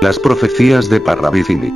Las profecías de Parravicini.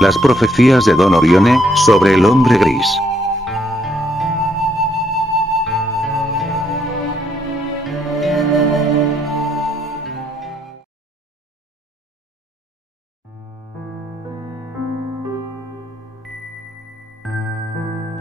Las profecías de Don Orione, sobre el hombre gris.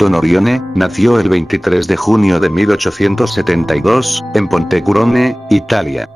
Don Orione, nació el 23 de junio de 1872, en Pontecurone, Italia.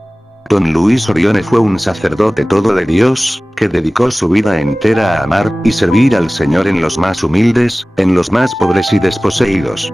Don Luis Orione fue un sacerdote todo de Dios, que dedicó su vida entera a amar y servir al Señor en los más humildes, en los más pobres y desposeídos.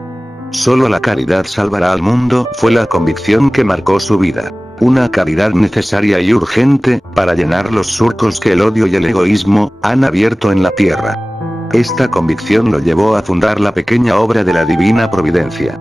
Solo la caridad salvará al mundo, fue la convicción que marcó su vida. Una caridad necesaria y urgente, para llenar los surcos que el odio y el egoísmo, han abierto en la tierra. Esta convicción lo llevó a fundar la pequeña obra de la Divina Providencia.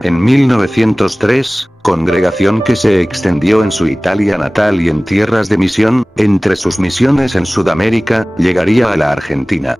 En 1903, congregación que se extendió en su Italia natal y en tierras de misión, entre sus misiones en Sudamérica, llegaría a la Argentina.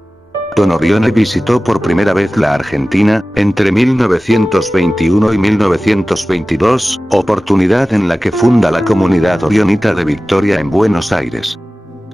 Don Orione visitó por primera vez la Argentina, entre 1921 y 1922, oportunidad en la que funda la comunidad orionita de Victoria en Buenos Aires.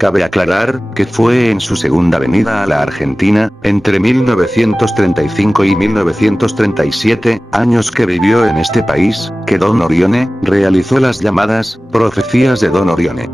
Cabe aclarar, que fue en su segunda venida a la Argentina, entre 1935 y 1937, años que vivió en este país, que Don Orione, realizó las llamadas, profecías de Don Orione.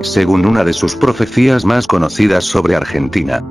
Según una de sus profecías más conocidas sobre Argentina.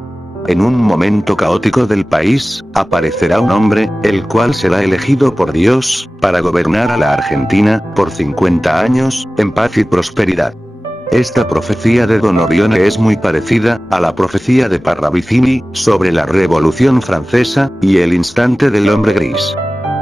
En un momento caótico del país, aparecerá un hombre, el cual será elegido por Dios, para gobernar a la Argentina, por 50 años, en paz y prosperidad. Esta profecía de Don Orione es muy parecida a la profecía de Parravicini sobre la Revolución Francesa y el instante del hombre gris.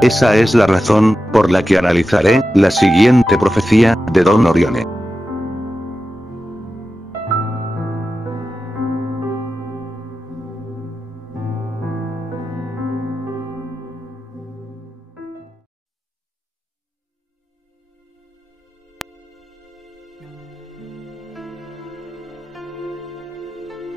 Esa es la razón por la que analizaré la siguiente profecía de Don Orione.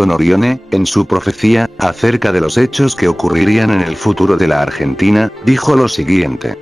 Don Orione, en su profecía, acerca de los hechos que ocurrirían en el futuro de la Argentina, dijo lo siguiente.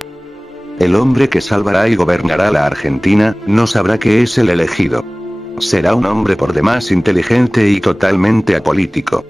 El hombre que salvará y gobernará la Argentina, no sabrá que es el elegido. Será un hombre por demás inteligente y totalmente apolítico.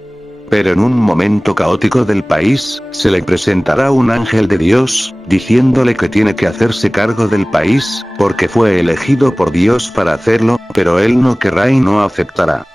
Pero en un momento caótico del país, se le presentará un ángel de Dios, diciéndole que tiene que hacerse cargo del país, porque fue elegido por Dios para hacerlo, pero él no querrá y no aceptará.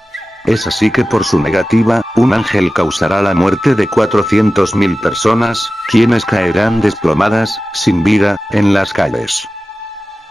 Es así que por su negativa, un ángel causará la muerte de 400.000 personas, quienes caerán desplomadas, sin vida, en las calles.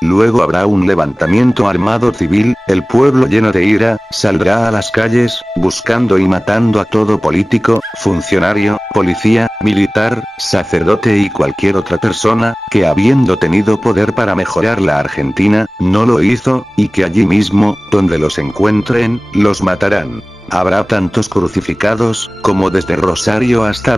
Luego habrá un levantamiento armado civil, el pueblo lleno de ira, saldrá a las calles, buscando y matando a todo político, funcionario, policía, militar, sacerdote y cualquier otra persona, que habiendo tenido poder para mejorar la Argentina, no lo hizo, y que allí mismo, donde los encuentren, los matarán. Habrá tantos crucificados, como desde Rosario hasta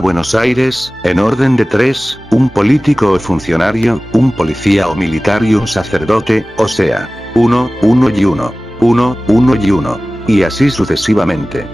Buenos Aires, en orden de tres, un político o funcionario, un policía o militar y un sacerdote, o sea, uno, uno y uno, uno, uno y uno. Y así sucesivamente.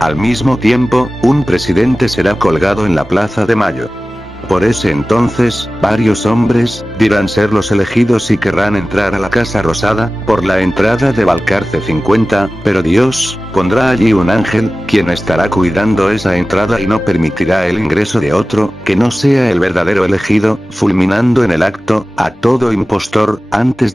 Al mismo tiempo, un presidente será colgado en la Plaza de Mayo. Por ese entonces, varios hombres, dirán ser los elegidos y querrán entrar a la Casa Rosada, por la entrada de Balcarce 50, pero Dios, pondrá allí un ángel, quien estará cuidando esa entrada y no permitirá el ingreso de otro, que no sea el verdadero elegido, fulminando en el acto, a todo impostor, antes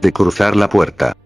de cruzar la puerta.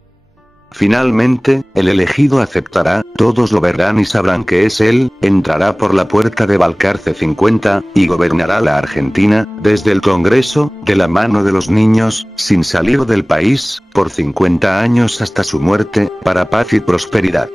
Finalmente, el elegido aceptará, todos lo verán y sabrán que es él, entrará por la puerta de Balcarce 50, y gobernará la Argentina, desde el Congreso, de la mano de los niños, sin salir del país, por 50 años hasta su muerte, para paz y prosperidad.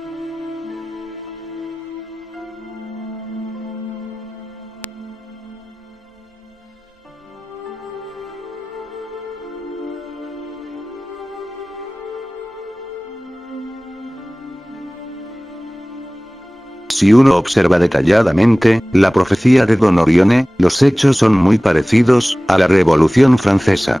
Si uno observa detalladamente, la profecía de Don Orione, los hechos son muy parecidos, a la Revolución Francesa.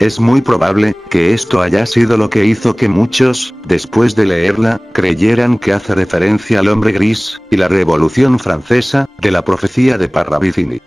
Es muy probable, que esto haya sido lo que hizo que muchos, después de leerla, creyeran que hace referencia al hombre gris, y la Revolución Francesa, de la profecía de Parravicini.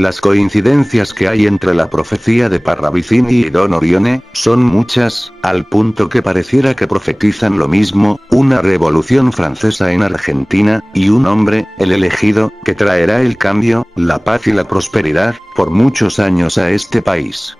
Las coincidencias que hay entre la profecía de Parravicini y Don Orione, son muchas, al punto que pareciera que profetizan lo mismo, una revolución francesa en Argentina, y un hombre, el elegido, que traerá el cambio, la paz y la prosperidad, por muchos años a este país.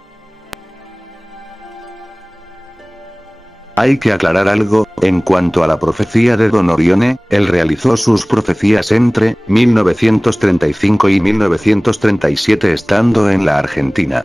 Hay que aclarar algo, en cuanto a la profecía de Don Orione, él realizó sus profecías entre 1935 y 1937 estando en la Argentina.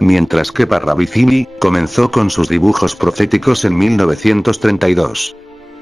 Mientras que Parravicini, comenzó con sus dibujos proféticos en 1932.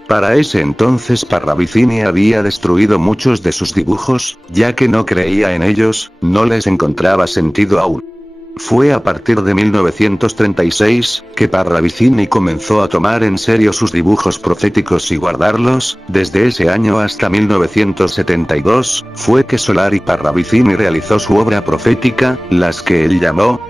Para ese entonces Parravicini había destruido muchos de sus dibujos, ya que no creía en ellos, no les encontraba sentido aún. Fue a partir de 1936, que Parravicini comenzó a tomar en serio sus dibujos proféticos y guardarlos, desde ese año hasta 1972, fue que Solari Parravicini realizó su obra profética, las que él llamó,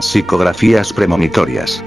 psicografías premonitorias.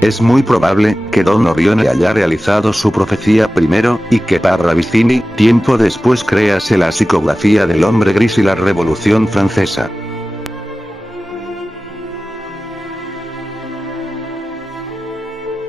Es muy probable, que Don Orione haya realizado su profecía primero, y que Parravicini, tiempo después crease la psicografía del hombre gris y la revolución francesa.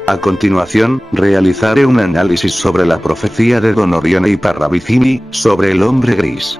A continuación, realizaré un análisis sobre la profecía de Don Orione y Parravicini, sobre el hombre gris.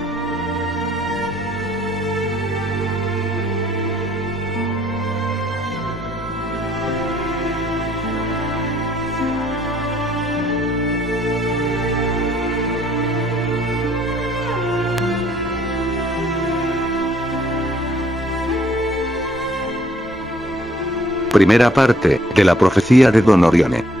Primera parte, de la profecía de Don Orione.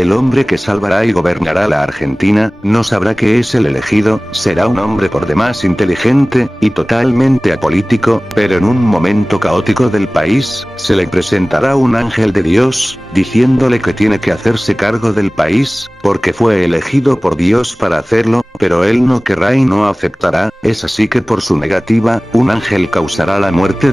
El hombre que salvará y gobernará la Argentina, no sabrá que es el elegido, será un hombre por demás inteligente, y totalmente apolítico, pero en un momento caótico del país, se le presentará un ángel de Dios, diciéndole que tiene que hacerse cargo del país, porque fue elegido por Dios para hacerlo, pero él no querrá y no aceptará, es así que por su negativa, un ángel causará la muerte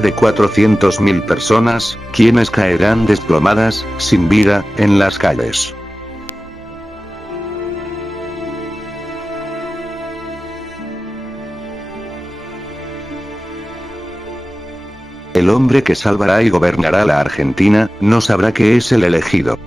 de 400.000 personas, quienes caerán desplomadas, sin vida, en las calles. El hombre que salvará y gobernará la Argentina, no sabrá que es el elegido.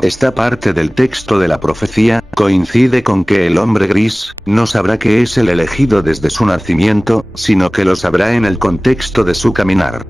Esta parte del texto de la profecía, coincide con que el hombre gris, no sabrá que es el elegido desde su nacimiento, sino que lo sabrá en el contexto de su caminar.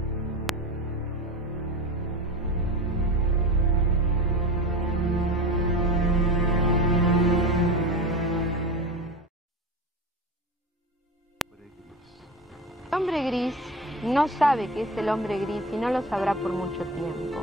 Que es el hombre gris y no lo sabrá por mucho tiempo.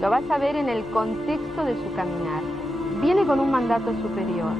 Lo vas a ver en el contexto de su caminar. Viene con un mandato superior.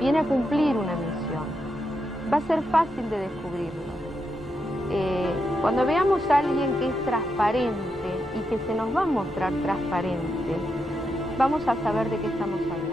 Viene a cumplir una misión. Va a ser fácil de descubrirlo. Eh, cuando veamos a alguien que es transparente y que se nos va a mostrar transparente, vamos a saber de qué estamos hablando.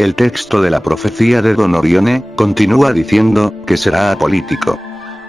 El texto de la profecía de Don Orione, continúa diciendo, que será apolítico.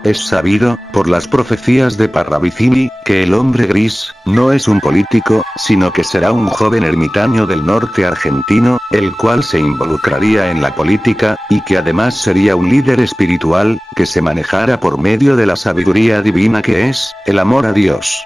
Es sabido, por las profecías de Parravicini, que el hombre gris, no es un político, sino que será un joven ermitaño del norte argentino, el cual se involucraría en la política, y que además sería un líder espiritual, que se manejara por medio de la sabiduría divina que es, el amor a Dios.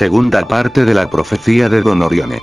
Segunda parte de la profecía de Don Orione.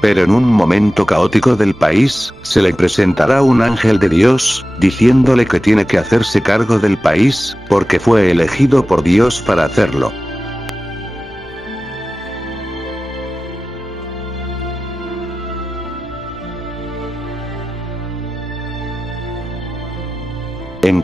Pero en un momento caótico del país, se le presentará un ángel de Dios, diciéndole que tiene que hacerse cargo del país, porque fue elegido por Dios para hacerlo.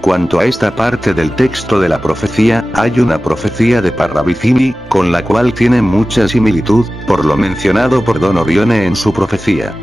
Cuanto a esta parte del texto de la profecía, hay una profecía de Parravicini, con la cual tiene mucha similitud, por lo mencionado por Don Orione en su profecía.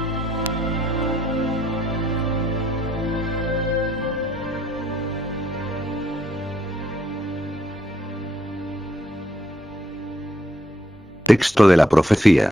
Texto de la profecía.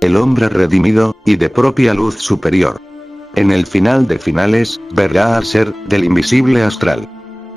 El hombre redimido, y de propia luz superior. En el final de finales, verá al ser, del invisible astral.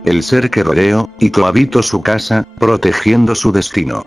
El ser que rodeo, y cohabito su casa, protegiendo su destino.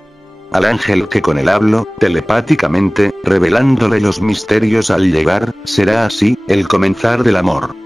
Al ángel que con él hablo, telepáticamente, revelándole los misterios al llegar, será así, el comenzar del amor.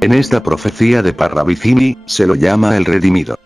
En esta profecía de Parravicini, se lo llama el redimido.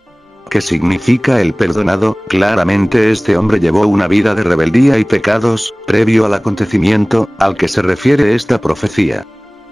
¿Qué significa el perdonado? Claramente este hombre llevó una vida de rebeldía y pecados, previo al acontecimiento, al que se refiere esta profecía.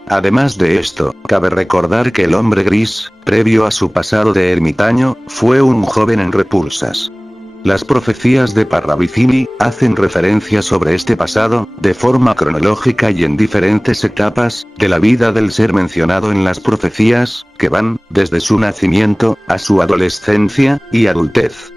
Además de esto, cabe recordar que el hombre gris, previo a su pasado de ermitaño, fue un joven en repulsas. Las profecías de Parravicini hacen referencia sobre este pasado, de forma cronológica y en diferentes etapas, de la vida del ser mencionado en las profecías, que van, desde su nacimiento, a su adolescencia, y adultez.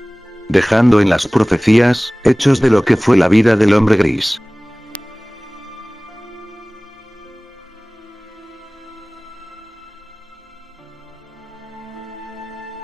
Dejando en las profecías, hechos de lo que fue la vida del hombre gris.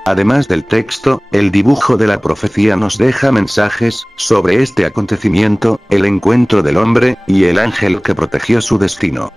Además del texto, el dibujo de la profecía nos deja mensajes, sobre este acontecimiento, el encuentro del hombre, y el ángel que protegió su destino.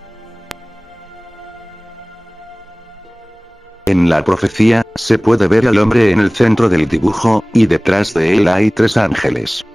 En la profecía, se puede ver al hombre en el centro del dibujo, y detrás de él hay tres ángeles.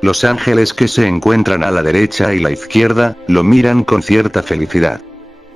Los ángeles que se encuentran a la derecha y la izquierda, lo miran con cierta felicidad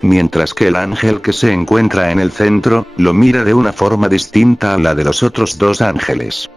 mientras que el ángel que se encuentra en el centro, lo mira de una forma distinta a la de los otros dos ángeles.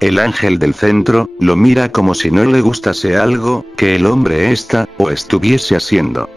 El ángel del centro, lo mira como si no le gustase algo, que el hombre está, o estuviese haciendo.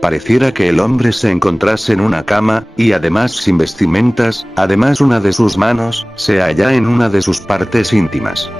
Pareciera que el hombre se encontrase en una cama, y además sin vestimentas, además una de sus manos, se halla en una de sus partes íntimas.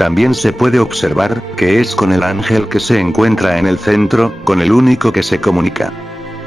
También se puede observar, que es con el ángel que se encuentra en el centro, con el único que se comunica.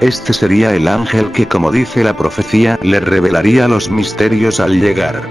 Este sería el ángel que como dice la profecía, le revelaría los misterios al llegar.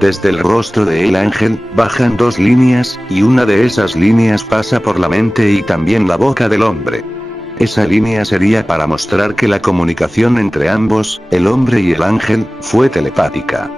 Desde el rostro del ángel, bajan dos líneas, y una de esas líneas pasa por la mente y también la boca del hombre. Esa línea sería para mostrar que la comunicación entre ambos, el hombre y el ángel, fue telepática.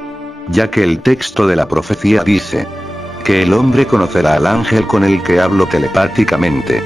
Ya que el texto de la profecía dice, que el hombre conocerá al ángel con el que hablo telepáticamente.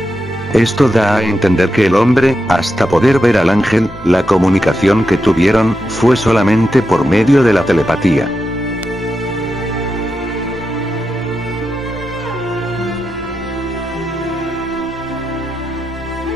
Esto da a entender que el hombre, hasta poder ver al ángel, la comunicación que tuvieron, fue solamente por medio de la telepatía.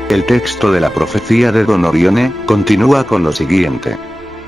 El texto de la profecía de Don Orione, continúa con lo siguiente.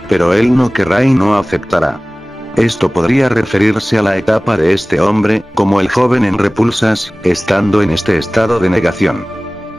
Pero él no querrá y no aceptará. Esto podría referirse a la etapa de este hombre, como el joven en repulsas, estando en este estado de negación.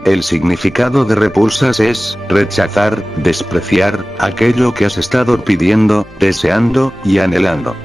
El significado de repulsas es, rechazar, despreciar, aquello que has estado pidiendo, deseando, y anhelando.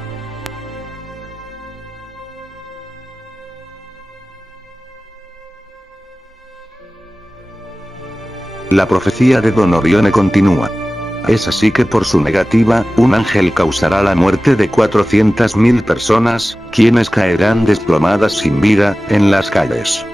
La profecía de Don Orione continúa. Es así que por su negativa, un ángel causará la muerte de 400.000 personas, quienes caerán desplomadas sin vida, en las calles.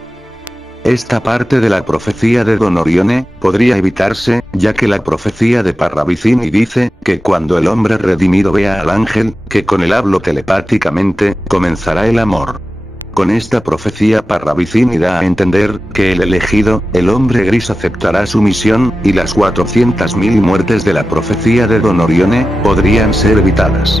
Esta parte de la profecía de Don Orione, podría evitarse, ya que la profecía de Parravicini dice, que cuando el hombre redimido vea al ángel, que con él hablo telepáticamente, comenzará el amor. Con esta profecía Parravicini da a entender, que el elegido, el hombre gris aceptará su misión, y las 400.000 muertes de la profecía de Don Orione, podrían ser evitadas.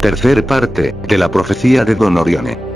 Tercer parte, de la profecía de Don Orione.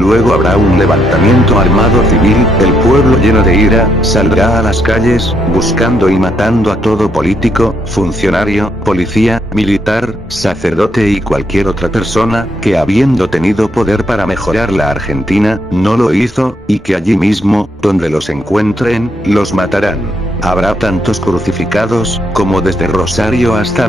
Luego habrá un levantamiento armado civil, el pueblo lleno de ira, saldrá a las calles, buscando y matando a todo político, funcionario, policía, militar, sacerdote y cualquier otra persona, que habiendo tenido poder para mejorar la Argentina, no lo hizo, y que allí mismo, donde los encuentren, los matarán. Habrá tantos crucificados, como desde Rosario hasta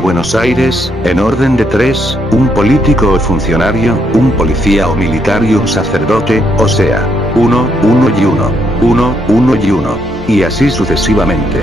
Buenos Aires, en orden de tres, un político o funcionario, un policía o militar y un sacerdote, o sea, uno, uno y uno, uno, uno y uno, y así sucesivamente.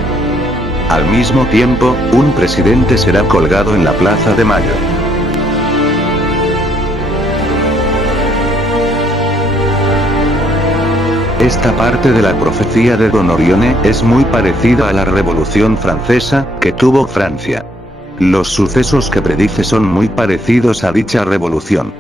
Al mismo tiempo, un presidente será colgado en la Plaza de Mayo. Esta parte de la profecía de Don Orione es muy parecida a la Revolución Francesa, que tuvo Francia. Los sucesos que predice son muy parecidos a dicha revolución.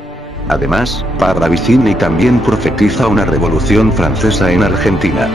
Además, Parravicini también profetiza una revolución francesa en Argentina.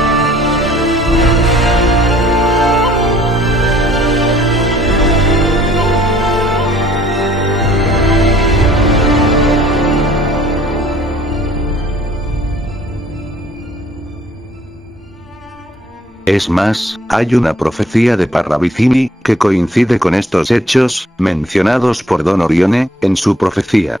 Es más, hay una profecía de Parravicini, que coincide con estos hechos, mencionados por Don Orione, en su profecía.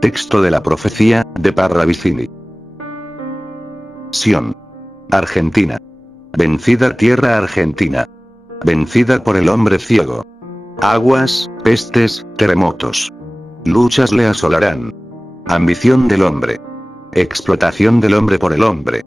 Texto de la profecía, de Parravicini. Sion. Argentina. Vencida tierra argentina. Vencida por el hombre ciego. Aguas, pestes, terremotos. Luchas le asolarán. Ambición del hombre. Explotación del hombre por el hombre.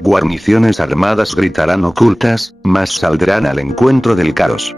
Guarniciones armadas gritarán ocultas, mas saldrán al encuentro del caos.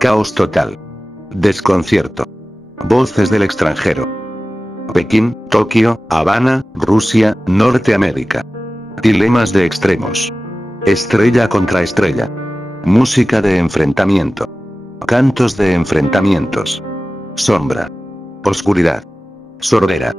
Caos total. Desconcierto. Voces del extranjero. Pekín, Tokio, Habana, Rusia, Norteamérica. Dilemas de extremos. Estrella contra estrella. Música de enfrentamiento. Cantos de enfrentamientos. Sombra. Oscuridad. Sordera.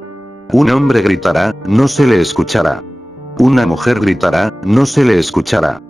Un hombre gritará, no se le escuchará. Una mujer gritará, no se le escuchará.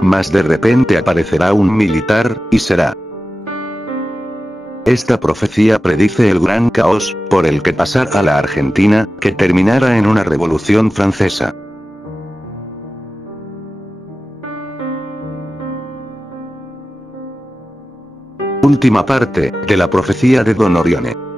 Mas de repente aparecerá un militar, y será. Esta profecía predice el gran caos, por el que pasará la Argentina, que terminará en una revolución francesa. Última parte, de la profecía de Don Orione.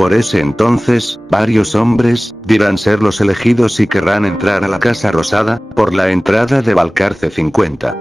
Por ese entonces, varios hombres, dirán ser los elegidos y querrán entrar a la Casa Rosada, por la entrada de Balcarce 50.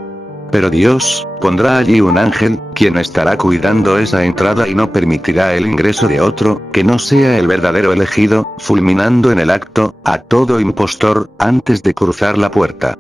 Pero Dios, pondrá allí un ángel, quien estará cuidando esa entrada y no permitirá el ingreso de otro, que no sea el verdadero elegido, fulminando en el acto, a todo impostor, antes de cruzar la puerta.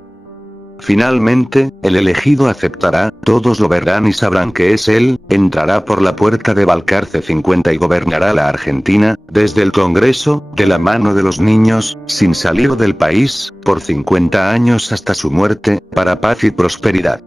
Finalmente, el elegido aceptará, todos lo verán y sabrán que es él, entrará por la puerta de Balcarce 50 y gobernará la Argentina, desde el Congreso, de la mano de los niños, sin salir del país, por 50 años hasta su muerte, para paz y prosperidad.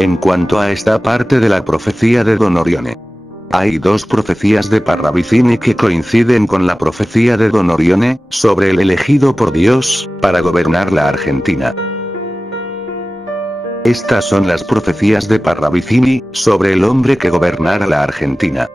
En cuanto a esta parte de la profecía de Don Orione. Hay dos profecías de Parravicini que coinciden con la profecía de Don Orione, sobre el elegido por Dios, para gobernar la Argentina. Estas son las profecías de Parravicini, sobre el hombre que gobernara la Argentina.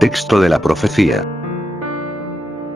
Texto de la profecía.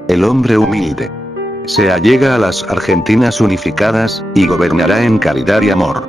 El hombre humilde se allega a las Argentinas unificadas, y gobernará en caridad y amor.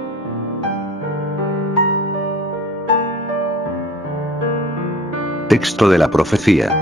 Texto de la profecía.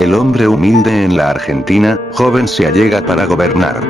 El hombre humilde en la Argentina, joven se allega para gobernar.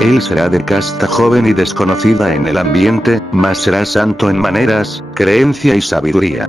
Él será de casta joven y desconocida en el ambiente, mas será santo en maneras, creencia y sabiduría.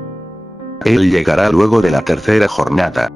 Él llegará luego de la tercera jornada.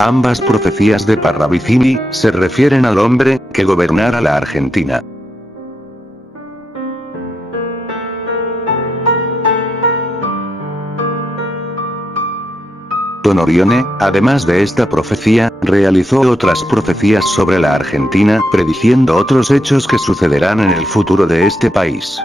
Ambas profecías de Parravicini se refieren al hombre que gobernara la Argentina. Don Orione, además de esta profecía, realizó otras profecías sobre la Argentina, prediciendo otros hechos que sucederán en el futuro de este país.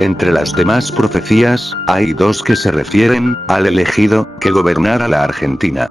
Entre las demás profecías, hay dos que se refieren al elegido que gobernara la Argentina.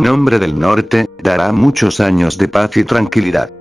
Un hombre del norte dará muchos años de paz y tranquilidad.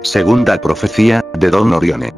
Segunda profecía, de Don Orione.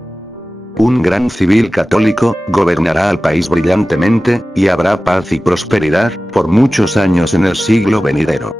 Un gran civil católico, gobernará al país brillantemente, y habrá paz y prosperidad, por muchos años en el siglo venidero.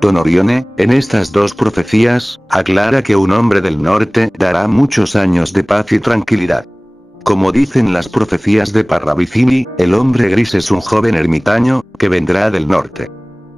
Don Orione, en estas dos profecías, aclara que un hombre del norte dará muchos años de paz y tranquilidad. Como dicen las profecías de Parravicini, el hombre gris es un joven ermitaño, que vendrá del norte.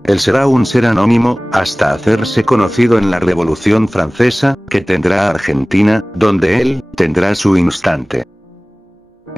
Él será un ser anónimo, hasta hacerse conocido en la Revolución Francesa, que tendrá Argentina, donde él, tendrá su instante.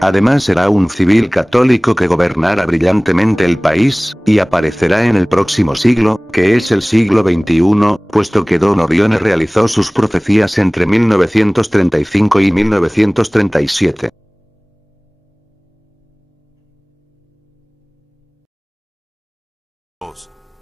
Además será un civil católico que gobernará brillantemente el país, y aparecerá en el próximo siglo, que es el siglo XXI, puesto que Don Orione realizó sus profecías entre 1935 y 1937.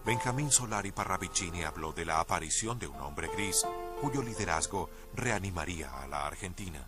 Benjamín Solari Parravicini habló de la aparición de un hombre gris, cuyo liderazgo reanimaría a la Argentina.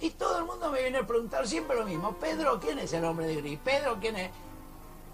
Y todo el mundo me viene a preguntar siempre lo mismo. Pedro, ¿quién es el hombre de gris? Pedro, ¿quién es?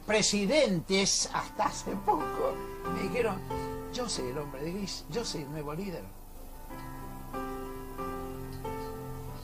Presidentes hasta hace poco me dijeron, yo soy el hombre de gris, yo soy el nuevo líder.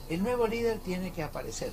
El nuevo líder tiene que aparecer.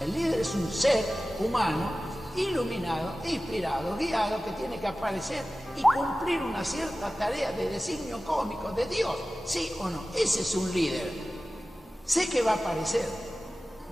El líder es un ser humano, iluminado, inspirado, guiado, que tiene que aparecer y cumplir una cierta tarea de designio cómico de Dios. ¿Sí o no? Ese es un líder. Sé que va a aparecer.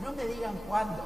No me digan cuándo.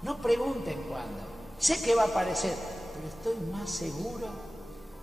No pregunten cuándo. Sé que va a aparecer. Pero estoy más seguro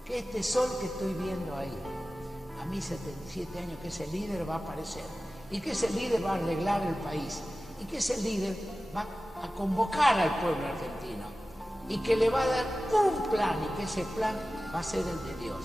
que este sol que estoy viendo ahí, a mí 77 años, que ese líder va a aparecer. Y que ese líder va a arreglar el país. Y que ese líder va a convocar al pueblo argentino. Y que le va a dar un plan. Y que ese plan va a ser el de Dios.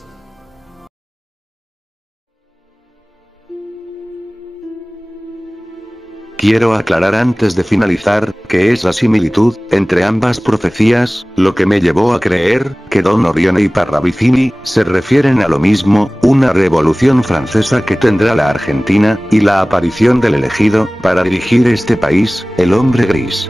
Quiero aclarar antes de finalizar, que es la similitud, entre ambas profecías, lo que me llevó a creer, que Don Orione y Parravicini, se refieren a lo mismo, una revolución francesa que tendrá la Argentina, y la aparición del elegido, para dirigir este país, el hombre gris.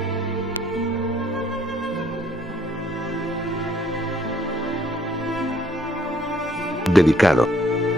Dedicado.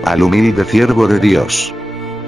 Al humilde siervo de Dios.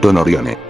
Don Orione.